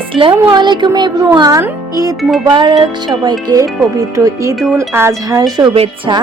আসসালামু আলাইকুম এভরিওয়ান। ঈদ মুবারক সবাইকে পবিত্র ঈদুল আজহার শুভেচ্ছা।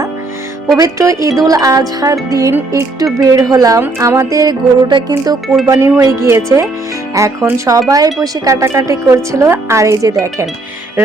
পবিত্র ঈদুল আজহার দিন একটু বের হলাম। আমাদের গরুটা কিন্তু কোরবানি হয়ে গিয়েছে। এখন সবাই বসে কাটাকাটি করছিল। আর এই যে দেখেন,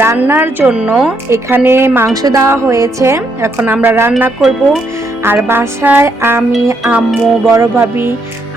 রান্নার জন্য এখানে মাংস দেওয়া হয়েছে। এখন আমরা রান্না করব। আর বাসায় আমি, আম্মু, বড় ভাবি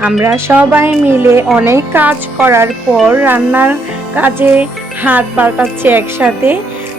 আমরা সবাই মিলে অনেক কাজ করার পর রান্নার কাজে হাত বাটাচ্ছে একসাথে।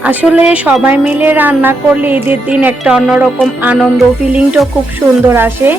আসলে সবাই মিলে রান্না করলে ঈদের দিন একটা অন্যরকম আনন্দ ফিলিংটাও খুব সুন্দর আসে।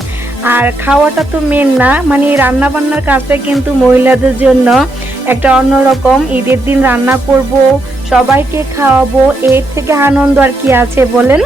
আর খাওয়াটা তো মেন না মানে রান্না বান্নার কাজটা কিন্তু মহিলাদের জন্য একটা অন্যরকম। ঈদের দিন রান্না করব, সবাইকে খাওয়াবো, এর থেকে আনন্দ আর কি আছে বলেন?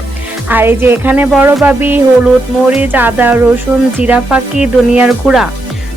আর এই যে এখানে বড় বাবি হলুদ, মরিচ, আদা, রসুন, জিরা ফাঁকি দুনিয়ার গুঁড়া।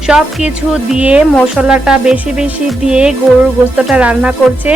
সব কিছু দিয়ে মশলাটা বেশি বেশি দিয়ে গরুর গোস্তটা রান্না করছে।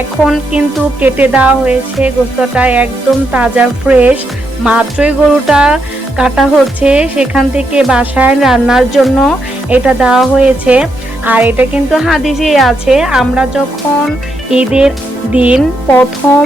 এখন কিন্তু কেটে দেওয়া হয়েছে গোস্তটা একদম তাজা, ফ্রেশ। মাত্রই গরুটা কাটা হচ্ছে, সেখান থেকে বাসায় রান্নার জন্য এটা দেওয়া হয়েছে। আর এটা কিন্তু হাদিসেই আছে, আমরা যখন ঈদের দিন প্রথম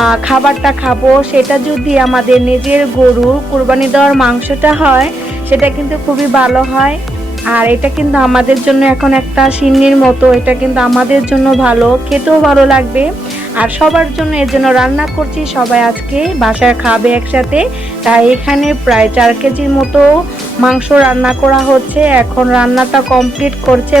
খাবারটা খাব, সেটা যদি আমাদের নিজের গরুর কুরবানি দেওয়ার মাংসটা হয়, সেটা কিন্তু খুবই ভালো হয়। আর এটা কিন্তু আমাদের জন্য এখন একটা সিন্নির মতো, এটা কিন্তু আমাদের জন্য ভালো, খেতেও ভালো লাগবে। আর সবার জন্য এর জন্য রান্না করছি, সবাই আজকে বাসায় খাবে একসাথে। তাই এখানে প্রায় চার কেজির মতো মাংস রান্না করা হচ্ছে, এখন রান্নাটা কমপ্লিট করছে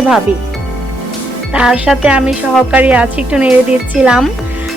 ভাবি। তার সাথে আমি সহকারী আছি, একটু নেড়ে দিচ্ছিলাম।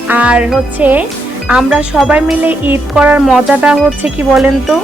আর হচ্ছে, আমরা সবাই মিলে ঈদ করার মজাটা হচ্ছে কি বলেন তো?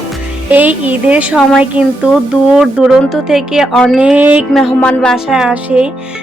এই ঈদের সময় কিন্তু দূর দূরান্ত থেকে অনেক মেহমান বাসায় আসে।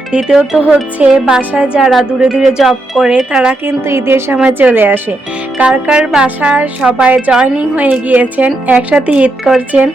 দ্বিতীয়ত হচ্ছে বাসায় যারা দূরে দূরে জব করে, তারা কিন্তু ঈদের সময় চলে আসে। কার কার বাসায় সবাই জয়নিং হয়ে গিয়েছেন, একসাথে ঈদ করছেন,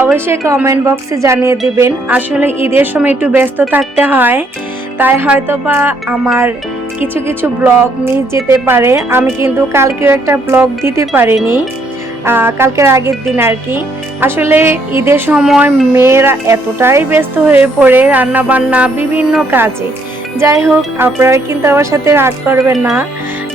অবশ্যই কমেন্ট বক্সে জানিয়ে দিবেন। আসলে ঈদের সময় একটু ব্যস্ত থাকতে হয়, তাই হয়তো বা আমার কিছু কিছু ব্লগ মিস যেতে পারে। আমি কিন্তু কালকেও একটা ব্লগ দিতে পারিনি। কালকের আগের দিন আর কি। আসলে ঈদের সময় মেয়েরা এতটাই ব্যস্ত হয়ে পড়ে রান্না বান্না বিভিন্ন কাজে। যাই হোক, আপনারা কিন্তু আমার সাথে রাগ করবেন না।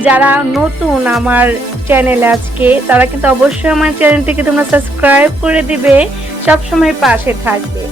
যারা নতুন আমার চ্যানেলে আজকে, তারা কিন্তু অবশ্যই আমার চ্যানেলটিকে তোমরা সাবস্ক্রাইব করে দিবে, সবসময় পাশে থাকবে।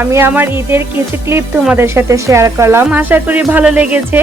আমি আমার ঈদের কিছু ক্লিপ তোমাদের সাথে শেয়ার করলাম। আশা করি ভালো লেগেছে।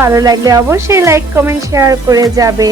ভালো লাগলে অবশ্যই লাইক কমেন্ট শেয়ার করে যাবে।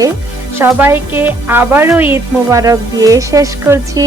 সবাইকে আবারও ঈদ মুবারক দিয়ে শেষ করছি।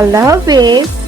আল্লাহ হাফেজ।